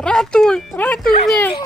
ratuj, ratuj mnie!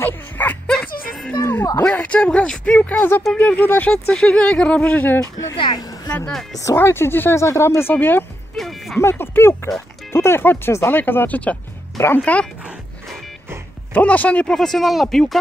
Co ci się stało? Bo ja chciałem grać w piłkę, a zapomniałem, że na siatce się nie gra przecież. No tak, na do Słuchajcie, dzisiaj zagramy sobie piłkę. w piłkę. Tutaj chodźcie z daleka, zobaczycie. Bramka. To nasza nieprofesjonalna piłka,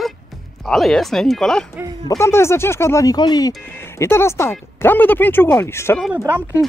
ale jest, nie Nikola? Bo tamta jest za ciężka dla Nikoli. I teraz tak, gramy do pięciu goli, strzelamy bramki.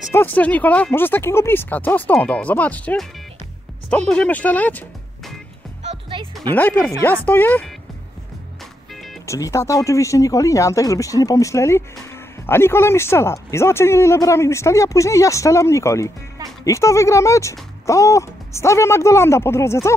Skąd chcesz Nikola? Może z takiego bliska, co? Stąd, o, zobaczcie. Stąd będziemy strzelać. O, tutaj jest I najpierw ja stoję, czyli tata oczywiście Nikoli, nie Antek, żebyście nie pomyśleli, a Nikola mi strzela. I zobaczymy ile bramek mi strzeli, a później ja strzelam Nikoli. I kto wygra mecz, to stawia McDolanda po drodze, co?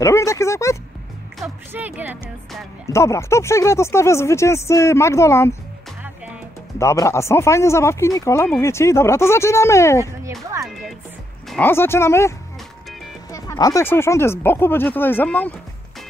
Robimy taki zakład? Kto przegra, ten stawia. Dobra, kto przegra, to stawia zwycięzcy McDonald. Okej. Dobra, a są fajne zabawki Nikola, mówię ci. Dobra, to zaczynamy! No nie byłam, więc... O, zaczynamy. Antek sobie siądzie z boku, będzie tutaj ze mną.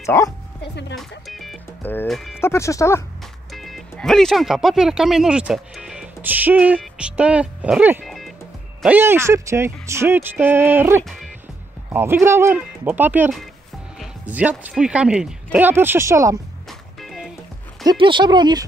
Co? to jest na bramce? Yy, kto pierwszy strzela? Wyliczanka, papier, kamień, nożyce. Trzy, cztery. Ojej, szybciej. Trzy, cztery. O, wygrałem, bo papier zjadł twój kamień. To ja pierwszy strzelam. Ty pierwsza bronisz.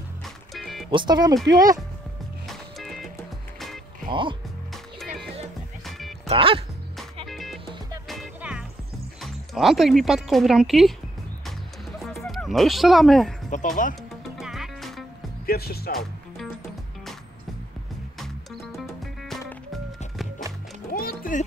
Ustawiamy piłę. O, tak? Antek mi padł koło bramki. No już strzelamy. Gotowa? Tak. Pierwszy strzał. O ty! Jej,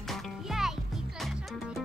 i koleżanki.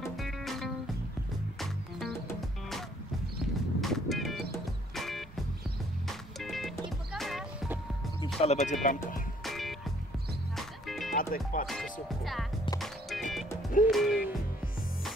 Nie pokażesz? W tym strzale będzie bramka. Adek, patrz, to super. Tak.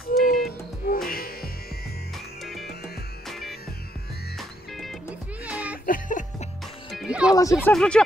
Nikola się przewróciła.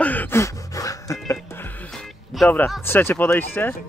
Dobra, trzecie podejście. No.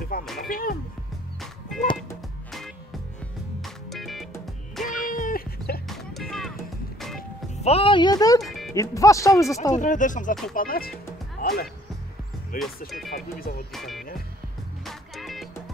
Dwa, jeden i dwa strzały zostały. Trochę deszcz nam zaczął padać, ale my jesteśmy twardymi zawodnikami, nie?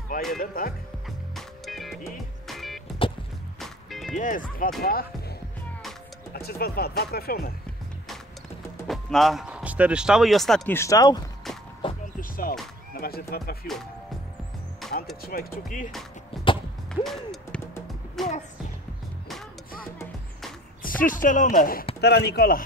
Dwa, jeden, tak? Jest, dwa, dwa. A czy dwa, dwa? Dwa trafione. Na cztery strzały i ostatni strzał. Piąty strzał. Na razie dwa trafiłem. Antek, trzymaj kciuki. Jest. Trzy strzelone. Teraz Nikola.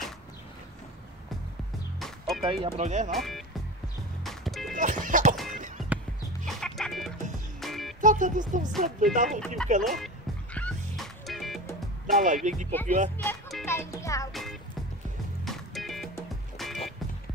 Okej, ja bronię, no. Tata dostał zęby, dawaj piłkę, no. Dawaj, biegnij po piłę.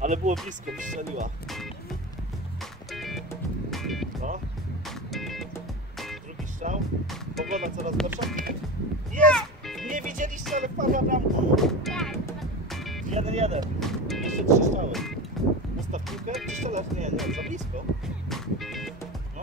Ale było blisko, strzeliła. No. Drugi strzał. Pogoda coraz gorsza. Jest! Nie widzieliście, ale wpadła bramka. Tak. Jeden, jeden. Jeszcze trzy strzały. Ustaw piłkę. Czy strzelasz? Nie, nie, za blisko. No.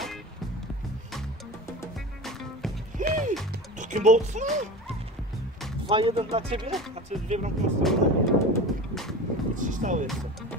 Hii, Takie mocne! 2-1 dla Ciebie? Znaczy dwie bramki ustawione. I trzy strzały jeszcze.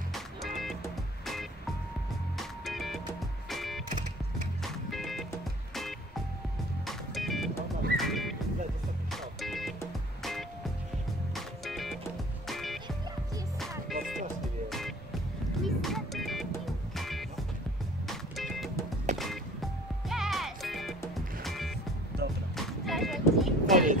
Koniec.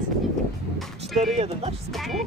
4-1, tak? Wszystko było?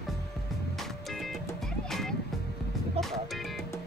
Chyba tak.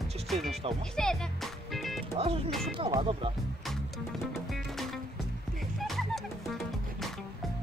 Czy jeszcze jeden ształ masz? Jeszcze jeden. A, żeś mnie szukała, dobra.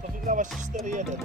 To wygrałaś 4-1.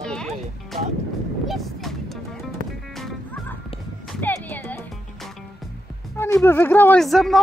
Ale Nie. wieje. Tak? Jeszcze jeden. Cztery jeden. A niby wygrałaś ze mną,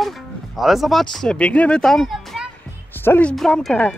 ale zobaczcie, biegniemy tam strzelić bramkę.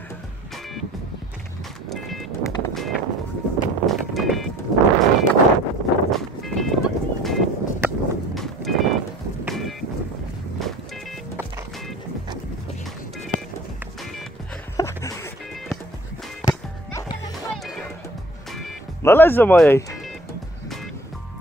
No leć do mojej.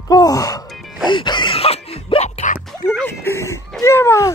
O! Bramka! Nie ma!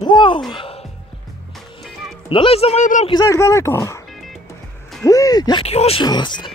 Wow! No leć za moje bramki za jak daleko! Jaki oszust!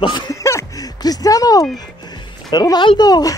No, Cristiano! Ronaldo!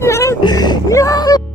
Nie! Nie!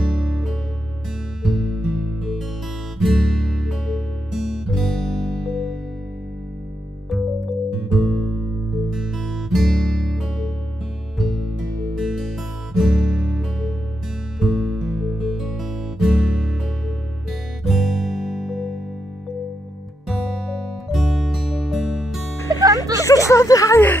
Co daje?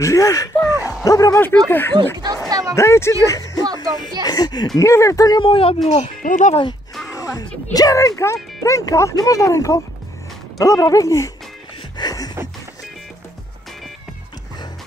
Żyjesz? Dobra, masz piłkę. Daję ci? Nie wiem, to nie moja była. No dawaj. Gdzie ręka? Ręka? Nie można ręką. No dobra, biegnij.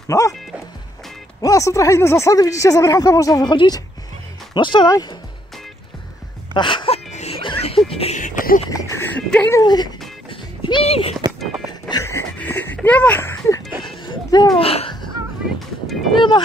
No. U nas są trochę inne zasady. Widzicie, za bramkę można wychodzić. No strzelaj. Biegnij. Nie ma. Nie ma. Nie ma.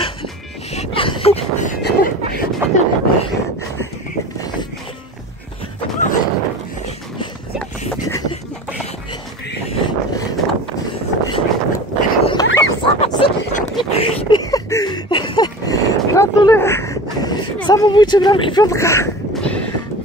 Samobójcze bramki piątka.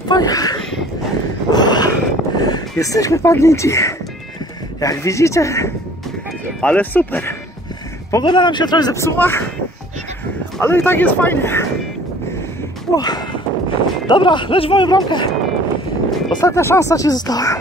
Fajnie. Jesteśmy padnięci. Jak widzicie. Ale super. Pogoda nam się trochę zepsuła. Ale i tak jest fajnie. O. Dobra, leć w moją bramkę. Ostatnia szansa ci została.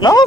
No.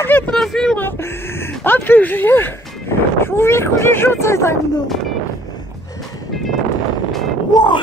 A nie trafiła! A ty już nie! Człowieku, nie rzucaj tak mną! Wow.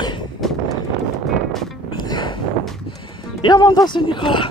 Ja mam dosyć, Nikola.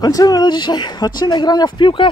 Kończymy na dzisiaj odcinek grania w piłkę.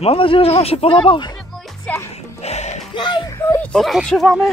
Mam nadzieję, że Wam się podobał. Odpoczywamy.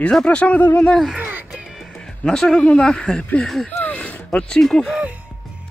I zapraszamy do oglądania naszych ogląda pi-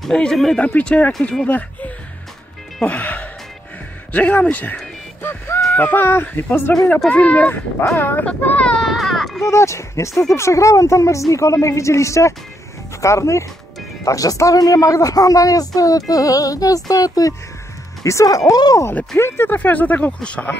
odcinków. Wejdziemy na picie, jakieś wodę. O. Żegnamy się. Pa, pa i pozdrowienia po filmie. Pa. Dodać, niestety przegrałem ten mecz z Nikolem, jak widzieliście, w karnych. Także stawię mnie Magdalena, niestety, niestety. I słuchaj, o, ale pięknie trafiasz do tego kosza.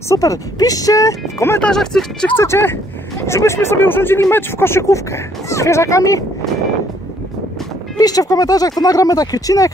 Super. Piszcie w komentarzach, czy, czy chcecie, żebyśmy sobie urządzili mecz w koszykówkę z świeżakami. Piszcie w komentarzach, to nagramy taki odcinek.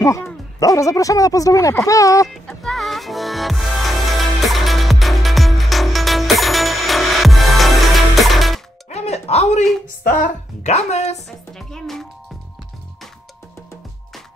No, dobra, zapraszamy na pozdrowienia. Pa, pa! Mamy Auri Star Games. Pozdrawiamy.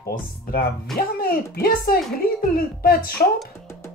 Pozdrawiamy piesek Lidl Pet Shop,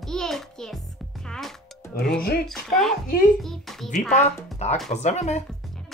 I jej pieska. Różyczka i I Vipa. Tak, pozdrawiamy.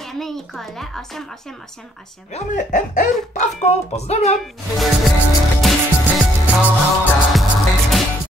Pozdrawiamy Nikolę 8888. Pozdrawiamy MR Pawko. Pozdrawiam.